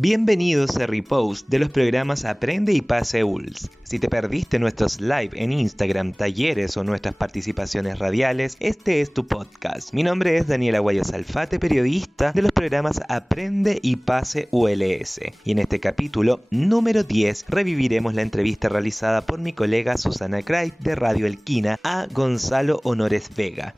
Bienvenidos a Repost de los programas Aprende y Pase ULS. Si te perdiste nuestros live en Instagram, talleres o nuestras participaciones radiales, este es tu podcast. Mi nombre es Daniela Guayas Alfate, periodista de los programas Aprende y Pase ULS. Y en este capítulo número 10 reviviremos la entrevista realizada por mi colega Susana Craig de Radio Elquina a Gonzalo Honores Vega,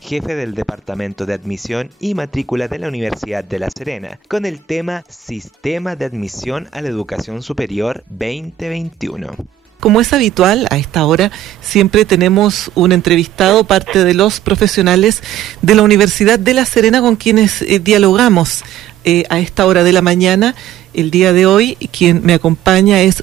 jefe del Departamento de Admisión y Matrícula de la Universidad de La Serena, con el tema Sistema de admisión a la educación superior 2021. Como es habitual, a esta hora siempre tenemos un entrevistado, parte de los profesionales de la Universidad de La Serena con quienes eh, dialogamos eh, a esta hora de la mañana el día de hoy. Quien me acompaña es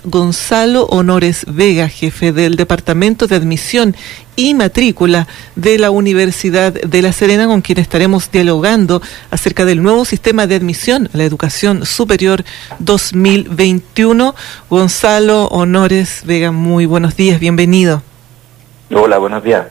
Gonzalo Honores Vega, jefe del Departamento de Admisión y Matrícula de la Universidad de La Serena, con quien estaremos dialogando acerca del nuevo sistema de admisión a la educación superior 2021. Gonzalo Honores Vega, muy buenos días, bienvenido. Hola, buenos días.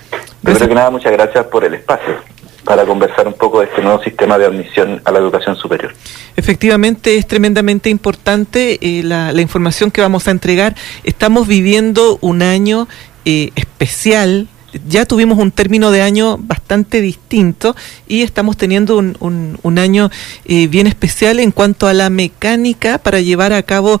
Primero que nada, muchas gracias por el espacio para conversar un poco de este nuevo sistema de admisión a la educación superior. Efectivamente, es tremendamente importante eh, la, información que vamos a entregar. Estamos viviendo un año eh, especial. Ya tuvimos un término de año bastante distinto y estamos teniendo un, año eh, bien especial en cuanto a la mecánica para llevar a cabo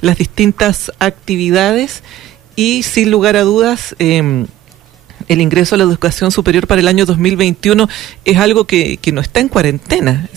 las distintas actividades y sin lugar a dudas em, el ingreso a la educación superior para el año 2021 es algo que, no está en cuarentena.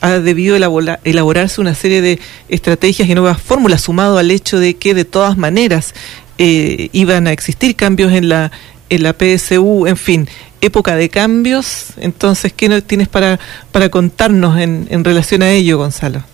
Ha debido elaborarse una serie de estrategias y nuevas fórmulas, sumado al hecho de que de todas maneras eh, iban a existir cambios en la, en la PSU, en fin, época de cambios. Entonces, ¿qué tienes para, para contarnos en, en relación a ello, Gonzalo?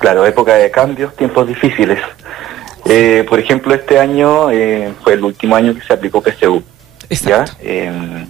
Claro, época de cambios, tiempos difíciles. Eh, por ejemplo, este año eh, fue el último año que se aplicó PSU. ¿Ya? Em,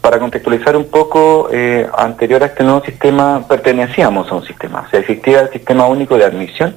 para contextualizar un poco, eh, anterior a este nuevo sistema pertenecíamos a un sistema, o sea, existía el sistema único de admisión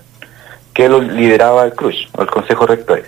que lo lideraba el CRUSH, o el Consejo Rector.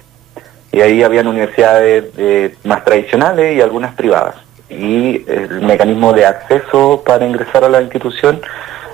Y ahí habían universidades eh, más tradicionales y algunas privadas. Y el mecanismo de acceso para ingresar a la institución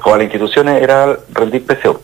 o a las instituciones era rendir PCO.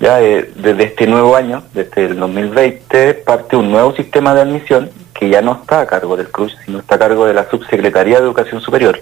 Ya eh, desde este nuevo año, desde el 2020, parte un nuevo sistema de admisión que ya no está a cargo del CRUZ, sino está a cargo de la Subsecretaría de Educación Superior.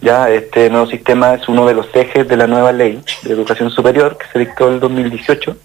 Ya este nuevo sistema es uno de los ejes de la nueva ley de educación superior que se dictó en el 2018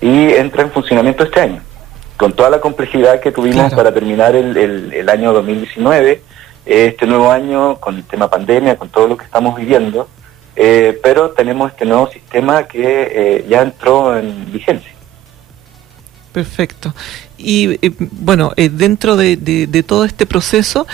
y entra en funcionamiento este año. Con toda la complejidad que tuvimos para terminar el, año 2019, este nuevo año con el tema pandemia, con todo lo que estamos viviendo, eh, pero tenemos este nuevo sistema que eh, ya entró en vigencia. Perfecto. Y eh, bueno, eh, dentro de, de, todo este proceso,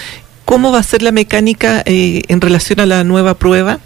¿cómo va a ser la mecánica eh, en relación a la nueva prueba?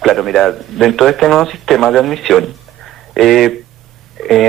Claro, mira, dentro de este nuevo sistema de admisión,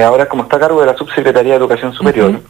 ahora como está a cargo de la Subsecretaría de Educación Superior,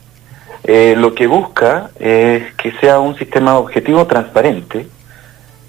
lo que busca es que sea un sistema objetivo, transparente,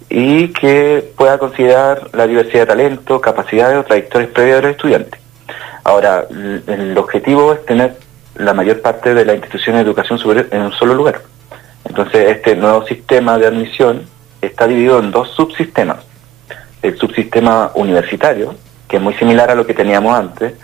y que pueda considerar la diversidad de talento, capacidades o trayectorias previas de los estudiantes. Ahora, el objetivo es tener la mayor parte de la institución de educación superior en un solo lugar. Entonces, este nuevo sistema de admisión está dividido en dos subsistemas. El subsistema universitario, que es muy similar a lo que teníamos antes,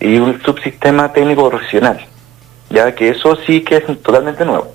y un subsistema técnico profesional, ya que eso sí que es totalmente nuevo.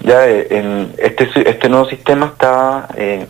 Ya eh, en este, este nuevo sistema está eh,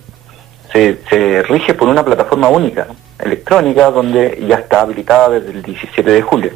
se rige por una plataforma única, electrónica, donde ya está habilitada desde el 17 de julio,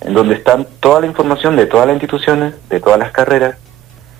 en donde están toda la información de todas las instituciones, de todas las carreras,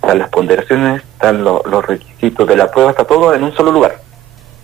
están las ponderaciones, están los requisitos de la prueba, está todo en un solo lugar.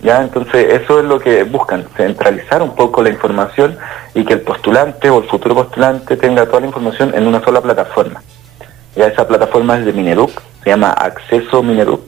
¿Ya? Entonces eso es lo que buscan, centralizar un poco la información y que el postulante o el futuro postulante tenga toda la información en una sola plataforma. Ya esa plataforma es de Mineduc, se llama Acceso Mineduc,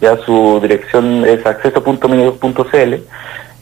ya su dirección es acceso.mineduc.cl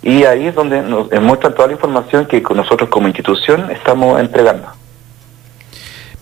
y ahí es donde nos muestran toda la información que nosotros como institución estamos entregando.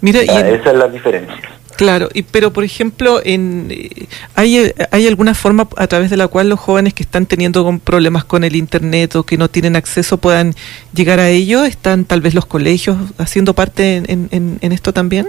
Mira, esa es la diferencia. Claro, y, pero por ejemplo, en, eh, ¿hay, ¿hay alguna forma a través de la cual los jóvenes que están teniendo problemas con el Internet o que no tienen acceso puedan llegar a ello? ¿Están tal vez los colegios haciendo parte en, en, en esto también?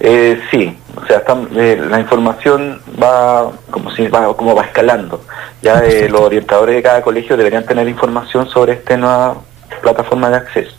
Eh, sí, o sea, eh, la información va como si va como va escalando. Ya eh, los orientadores de cada colegio deberían tener información sobre esta nueva plataforma de acceso.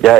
Ya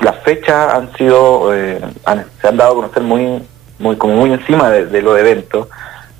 las fechas han sido se han dado a conocer muy muy como muy encima de, los eventos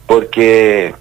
porque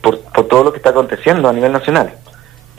por, por todo lo que está aconteciendo a nivel nacional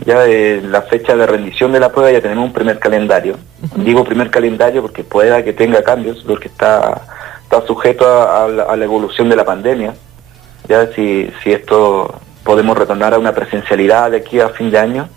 ya de la fecha de rendición de la prueba ya tenemos un primer calendario. Digo primer calendario porque pueda que tenga cambios, porque está, está sujeto a, la, evolución de la pandemia. Ya si, si esto podemos retornar a una presencialidad de aquí a fin de año,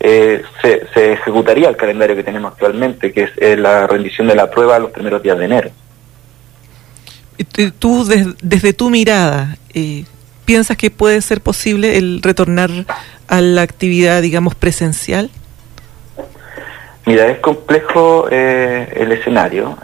eh, se, se, ejecutaría el calendario que tenemos actualmente, que es eh, la rendición de la prueba los primeros días de enero. Tú, desde tu mirada, eh, ¿piensas que puede ser posible el retornar a la actividad, digamos, presencial? Mira, es complejo eh, el escenario.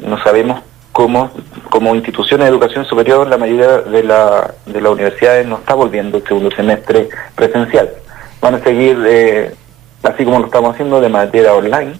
No sabemos cómo, como institución de educación superior, la mayoría de, la, de las universidades no está volviendo el segundo semestre presencial. Van a seguir, eh, así como lo estamos haciendo, de manera online.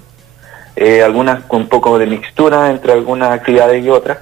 algunas con un poco de mixtura entre algunas actividades y otras,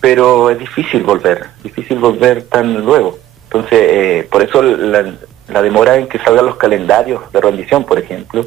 pero es difícil volver, difícil volver tan luego. Entonces, por eso la demora en que salgan los calendarios de rendición, por ejemplo,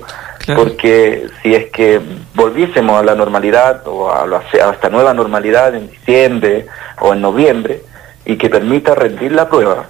porque si es que volviésemos a la normalidad o a, esta nueva normalidad en diciembre o en noviembre y que permita rendir la prueba,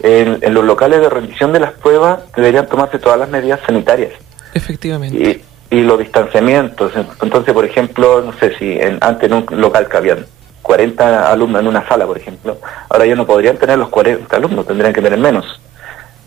en, los locales de rendición de las pruebas deberían tomarse todas las medidas sanitarias. Efectivamente. Y, y los distanciamientos. Entonces, por ejemplo, no sé si en, antes en un local cabían 40 alumnos en una sala, por ejemplo, ahora ya no podrían tener los 40 alumnos, tendrían que tener menos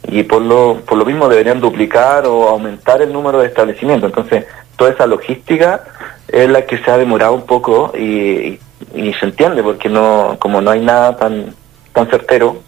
y por lo, por lo mismo deberían duplicar o aumentar el número de establecimientos. Entonces, toda esa logística es la que se ha demorado un poco y, se entiende porque no como no hay nada tan tan certero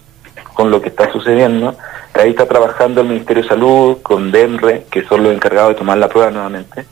con lo que está sucediendo, ahí está trabajando el Ministerio de Salud con DEMRE, que son los encargados de tomar la prueba nuevamente,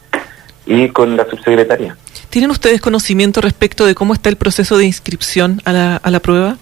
y con la subsecretaría. ¿Tienen ustedes conocimiento respecto de cómo está el proceso de inscripción a la, a la prueba?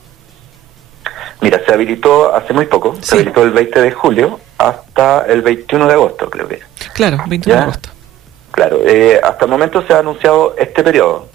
Mira, se habilitó hace muy poco, se habilitó el 20 de julio hasta el 21 de agosto, creo que. Claro, 21 de agosto. Claro, eh, hasta el momento se ha anunciado este periodo.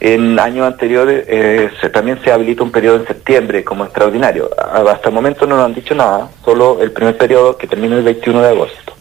En años anteriores eh, se, también se habilita un periodo en septiembre como extraordinario. Hasta el momento no nos han dicho nada, solo el primer periodo que termina el 21 de agosto.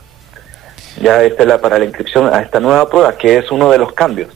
Ya esta es la para la inscripción a esta nueva prueba, que es uno de los cambios.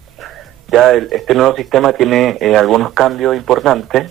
Ya este nuevo sistema tiene eh, algunos cambios importantes.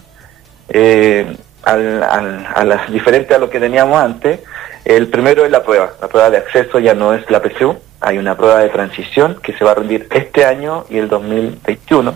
Eh, al, a las diferente a lo que teníamos antes. El primero es la prueba. La prueba de acceso ya no es la PSU, hay una prueba de transición que se va a rendir este año y el 2021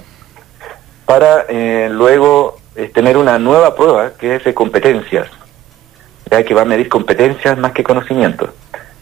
para eh, luego eh, tener una nueva prueba que es de competencias, ya que va a medir competencias más que conocimientos.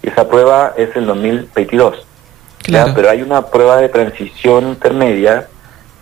Y esa prueba es el 2022. Pero hay una prueba de transición intermedia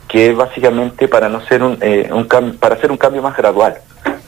que es básicamente para no ser un, eh, un para hacer un cambio más gradual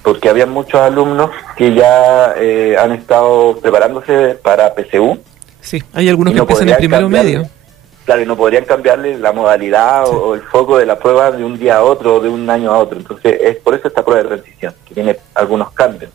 porque había muchos alumnos que ya eh, han estado preparándose para PCU. Sí, hay algunos que empiezan en primero medio. Claro, y no podrían cambiarle la modalidad o, el foco de la prueba de un día a otro o de un año a otro. Entonces, es por eso esta prueba de transición, que tiene algunos cambios.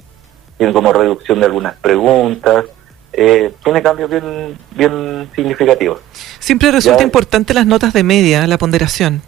Tiene como reducción de algunas preguntas, eh, tiene cambios bien, bien significativos. Siempre resulta importante las notas de media, la ponderación.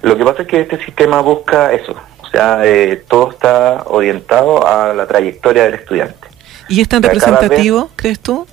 Lo que pasa es que este sistema busca eso, o sea, eh, todo está orientado a la trayectoria del estudiante. ¿Y es tan representativo, crees tú?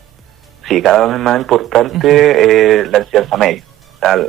Sí, cada vez más importante eh, la enseñanza media,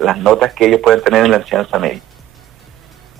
las notas que ellos pueden tener en la enseñanza media.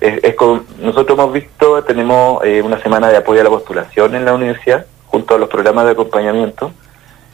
Es, nosotros hemos visto, tenemos eh, una semana de apoyo a la postulación en la universidad, junto a los programas de acompañamiento,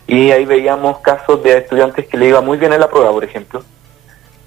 y ahí veíamos casos de estudiantes que le iba muy bien en la prueba, por ejemplo,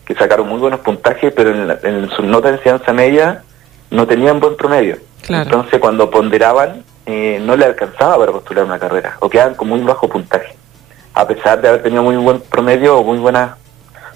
que sacaron muy buenos puntajes, pero en, en su nota de enseñanza media no tenían buen promedio. Entonces cuando ponderaban eh, no le alcanzaba para postular una carrera o quedaban con muy bajo puntaje, a pesar de haber tenido muy buen promedio o muy buena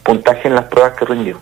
puntaje en las pruebas que rindió.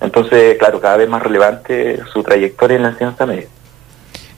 Entonces, claro, cada vez más relevante su trayectoria en la enseñanza media.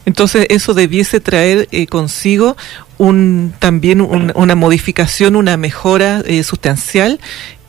Entonces, eso debiese traer eh, consigo un, también una modificación, una mejora eh, sustancial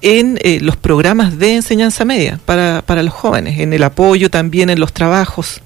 en eh, los programas de enseñanza media para, para los jóvenes, en el apoyo también en los trabajos,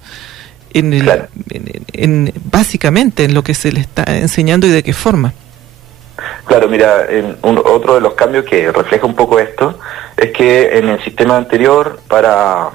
en, el, en, básicamente en lo que se le está enseñando y de qué forma. Claro, mira, otro de los cambios que refleja un poco esto es que en el sistema anterior para,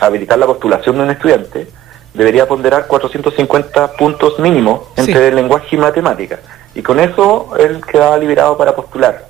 habilitar la postulación de un estudiante, debería ponderar 450 puntos mínimos entre lenguaje y matemática. Y con eso él quedaba liberado para postular.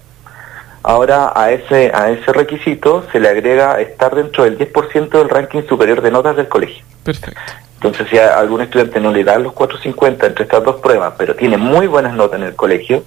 Ahora a ese, a ese requisito se le agrega estar dentro del 10% del ranking superior de notas del colegio. Perfecto. Entonces, si a algún estudiante no le dan los 450 entre estas dos pruebas, pero tiene muy buenas notas en el colegio,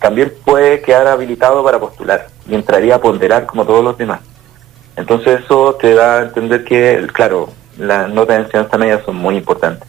también puede quedar habilitado para postular y entraría a ponderar como todos los demás. Entonces, eso te da a entender que, claro, las notas de enseñanza media son muy importantes.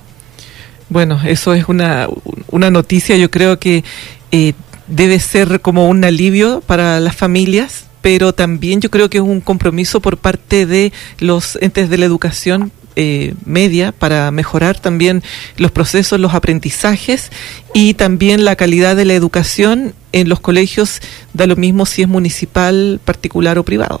Bueno, eso es una, una noticia, yo creo que eh, debe ser como un alivio para las familias, pero también yo creo que es un compromiso por parte de los entes de la educación eh, media para mejorar también los procesos, los aprendizajes y también la calidad de la educación en los colegios, da lo mismo si es municipal, particular o privado.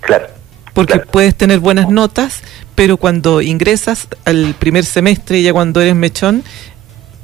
Claro. Porque puedes tener buenas notas, pero cuando ingresas al primer semestre, ya cuando eres mechón,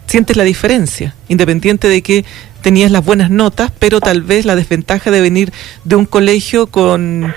sientes la diferencia, independiente de que tenías las buenas notas, pero tal vez la desventaja de venir de un colegio con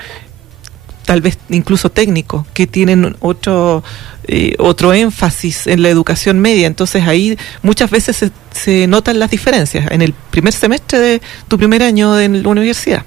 tal vez incluso técnico, que tienen otro, eh, otro énfasis en la educación media. Entonces ahí muchas veces se, se, notan las diferencias en el primer semestre de tu primer año en la universidad.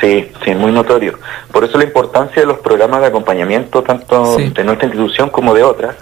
Sí, sí, muy notorio. Por eso la importancia de los programas de acompañamiento, tanto de nuestra institución como de otras,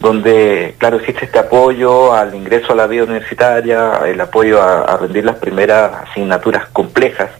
donde, claro, existe este apoyo al ingreso a la vida universitaria, el apoyo a, rendir las primeras asignaturas complejas,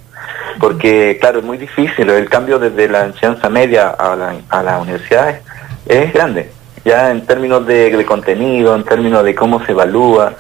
porque claro, es muy difícil, el cambio desde la enseñanza media a la, a la universidad es, grande, ya en términos de, contenido, en términos de cómo se evalúa,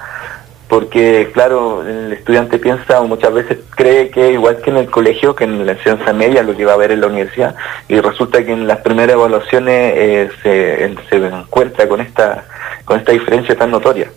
porque claro, el estudiante piensa o muchas veces cree que igual que en el colegio, que en la enseñanza media, lo que va a ver en la universidad, y resulta que en las primeras evaluaciones eh, se, se encuentra con esta, con esta diferencia tan notoria.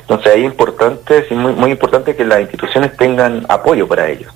Entonces es importante, es muy, muy importante que las instituciones tengan apoyo para ellos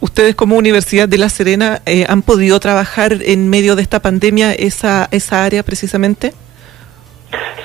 ustedes como Universidad de La Serena eh, han podido trabajar en medio de esta pandemia esa, esa área precisamente?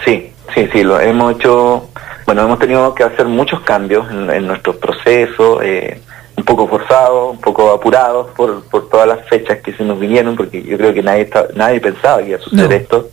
Sí, sí, sí, lo hemos hecho, bueno, hemos tenido que hacer muchos cambios en, nuestros procesos, eh, un poco forzados, un poco apurados por, por todas las fechas que se nos vinieron, porque yo creo que nadie, nadie pensaba que iba a suceder esto.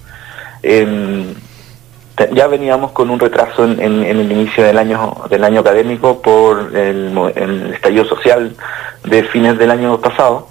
Eh, ya veníamos con un retraso en, el inicio del año del año académico por el, estallido social de fines del año pasado.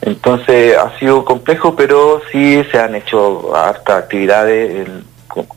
Entonces ha sido complejo, pero sí se han hecho hartas actividades,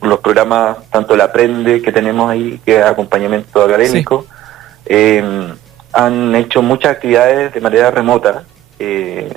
los programas, tanto el Aprende que tenemos ahí, que es acompañamiento académico, em, han hecho muchas actividades de manera remota, eh,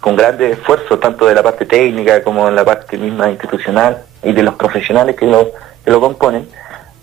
con grandes esfuerzos, tanto de la parte técnica como en la parte misma institucional y de los profesionales que lo, que lo componen,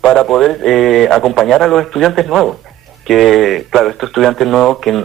para poder eh, acompañar a los estudiantes nuevos. Que, claro, estos estudiantes nuevos que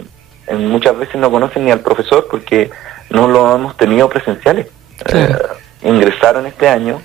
muchas veces no conocen ni al profesor porque no lo hemos tenido presenciales. Eh, ingresaron este año,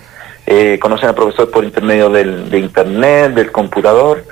eh, conocen al profesor por intermedio del, de internet, del computador,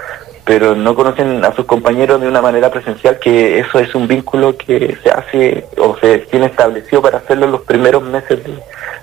pero no conocen a sus compañeros de una manera presencial, que eso es un vínculo que se hace o se tiene establecido para hacerlo en los primeros meses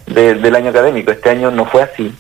del año académico. Este año no fue así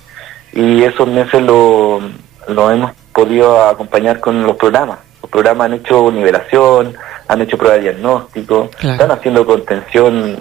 y esos meses lo, lo hemos podido acompañar con los programas. Los programas han hecho nivelación, han hecho prueba de diagnóstico, están haciendo contención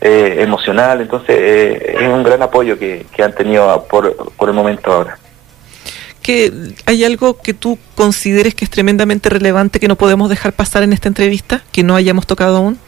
eh, emocional, entonces eh, es un gran apoyo que, que han tenido por, por el momento ahora que hay algo que tú consideres que es tremendamente relevante que no podemos dejar pasar en esta entrevista, que no hayamos tocado aún?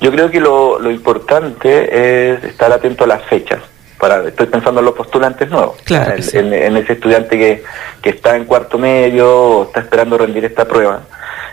Yo creo que lo, lo importante es estar atento a las fechas. Para, estoy pensando en los postulantes nuevos, claro en, ese estudiante que, que, está en cuarto medio o está esperando rendir esta prueba.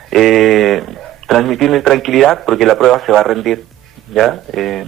Eh, transmitirle tranquilidad porque la prueba se va a rendir. ¿Ya? Eh,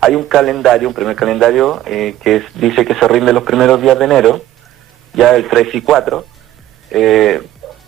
hay un calendario, un primer calendario eh, que dice que se rinde los primeros días de enero ya el 3 y 4, eh,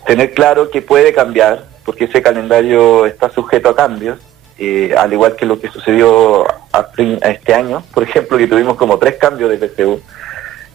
tener claro que puede cambiar, porque ese calendario está sujeto a cambios, eh, al igual que lo que sucedió a, este año, por ejemplo, que tuvimos como tres cambios de PCU,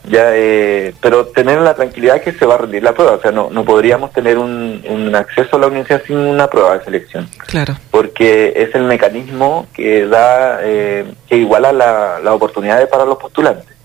ya, eh, pero tener la tranquilidad que se va a rendir la prueba, o sea, no, no podríamos tener un, un acceso a la universidad sin una prueba de selección. Claro. Porque es el mecanismo que da, que iguala la, las oportunidades para los postulantes.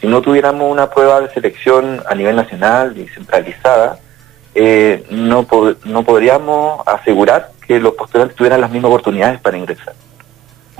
Si no tuviéramos una prueba de selección a nivel nacional y centralizada, eh, no, no podríamos asegurar que los postulantes tuvieran las mismas oportunidades para ingresar.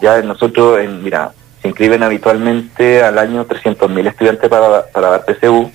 Ya nosotros, en, mira, se inscriben habitualmente al año 300.000 estudiantes para, para dar PSU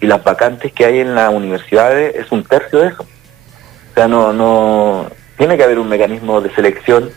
y las vacantes que hay en las universidades es un tercio de eso. O sea, no, no tiene que haber un mecanismo de selección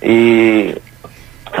y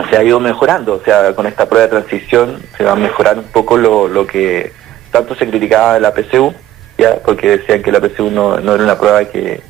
se ha ido mejorando. O sea, con esta prueba de transición se va a mejorar un poco lo, lo que tanto se criticaba de la PSU, ya porque decían que la PSU no, no era una prueba que,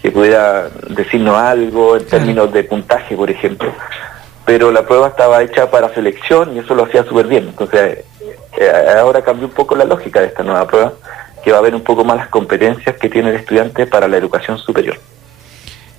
que pudiera decirnos algo en términos de puntaje, por ejemplo pero la prueba estaba hecha para selección y eso lo hacía súper bien. Entonces, eh, ahora cambió un poco la lógica de esta nueva prueba, que va a ver un poco más las competencias que tiene el estudiante para la educación superior.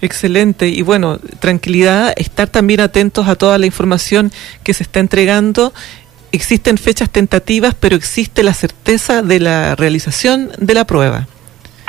Excelente. Y bueno, tranquilidad, estar también atentos a toda la información que se está entregando. Existen fechas tentativas, pero existe la certeza de la realización de la prueba.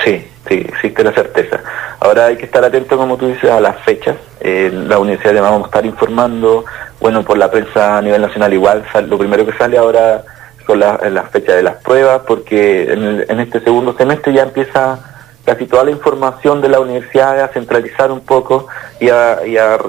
Sí, sí, existe la certeza. Ahora hay que estar atento, como tú dices, a las fechas. En la universidad le vamos a estar informando, bueno, por la prensa a nivel nacional igual, lo primero que sale ahora son las la fechas de las pruebas, porque en, este segundo semestre ya empieza casi toda la información de la universidad a centralizar un poco y a,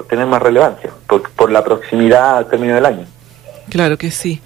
tener más relevancia, por, por la proximidad al término del año. Claro que sí.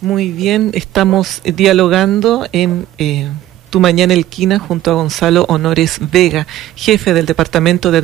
Muy bien, estamos dialogando en... Eh tu Mañana Elquina junto a Gonzalo Honores Vega, jefe del Departamento de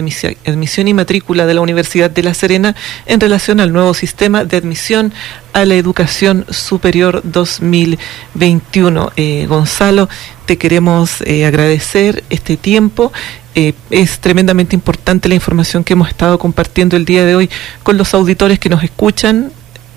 Admisión y Matrícula de la Universidad de La Serena, en relación al nuevo sistema de admisión a la educación superior 2021. Eh, Gonzalo, te queremos eh, agradecer este tiempo. Eh, es tremendamente importante la información que hemos estado compartiendo el día de hoy con los auditores que nos escuchan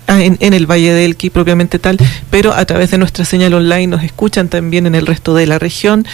Ah, en, el Valle del Elqui propiamente tal, pero a través de nuestra señal online nos escuchan también en el resto de la región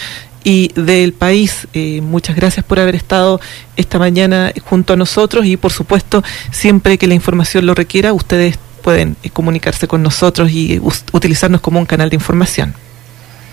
y del país. Eh, muchas gracias por haber estado esta mañana junto a nosotros y por supuesto, siempre que la información lo requiera, ustedes pueden eh, comunicarse con nosotros y utilizarnos como un canal de información.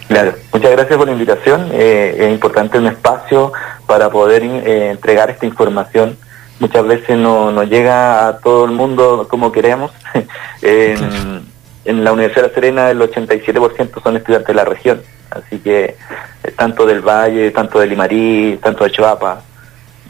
Claro, muchas gracias por la invitación. Eh, es importante un espacio para poder entregar esta información muchas veces no, no llega a todo el mundo como queremos. en, en, la Universidad de La Serena el 87% son estudiantes de la región, así que eh, tanto del Valle, tanto de Limarí, tanto de Choapa.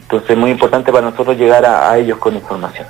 Entonces es muy importante para nosotros llegar a, ellos con información.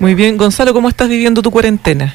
Muy bien, Gonzalo, ¿cómo estás viviendo tu cuarentena?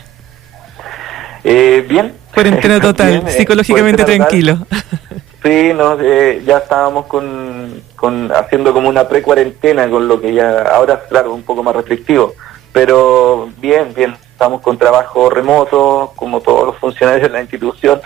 Eh, bien. Cuarentena total, eh, psicológicamente tranquilo. Sí, no, eh, ya estábamos con, con, haciendo como una pre-cuarentena con lo que ya, ahora claro, un poco más restrictivo, pero bien, bien, estamos con trabajo remoto, como todos los funcionarios de la institución,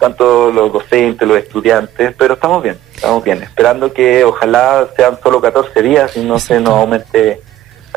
tanto los docentes, los estudiantes, pero estamos bien, estamos bien, esperando que ojalá sean solo 14 días y no se nos aumente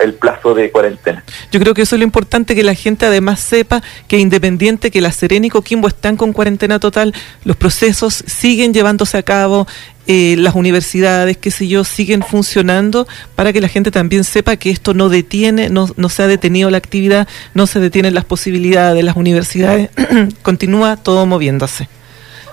el plazo de cuarentena. Yo creo que eso es lo importante, que la gente además sepa que independiente que la Serena y Coquimbo están con cuarentena total, los procesos siguen llevándose a cabo, eh, las universidades, qué sé yo, siguen funcionando para que la gente también sepa que esto no detiene, no, no se ha detenido la actividad, no se detienen las posibilidades de las universidades, continúa todo moviéndose.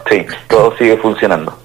Sí, todo sigue funcionando.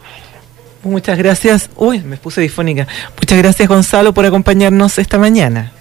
Muchas gracias. Uy, me puse difónica. Muchas gracias, Gonzalo, por acompañarnos esta mañana.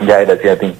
Ya, gracias a ti.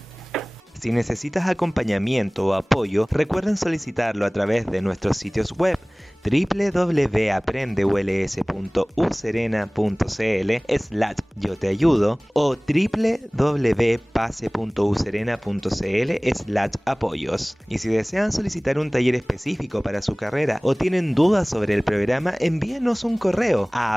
Si necesitas acompañamiento o apoyo, recuerden solicitarlo a través de nuestros sitios web www.aprendeuls.userena.cl slash yo te ayudo o www.pase.userena.cl slash apoyos. Y si desean solicitar un taller específico para su carrera o tienen dudas sobre el programa, envíenos un correo a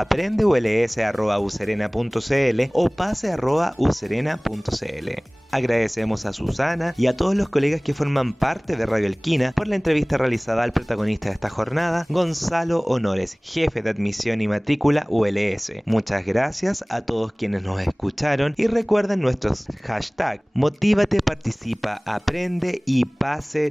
aprendeuls.userena.cl o pase.userena.cl. Agradecemos a Susana y a todos los colegas que forman parte de Radio Elquina por la entrevista realizada al protagonista de esta jornada, Gonzalo Honores, jefe de admisión y matrícula ULS. Muchas gracias a todos quienes nos escucharon y recuerden nuestros hashtags Motívate, participa, aprende y pase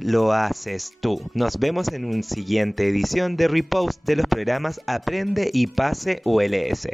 lo haces tú. Nos vemos en una siguiente edición de Repost de los programas Aprende y Pase ULS.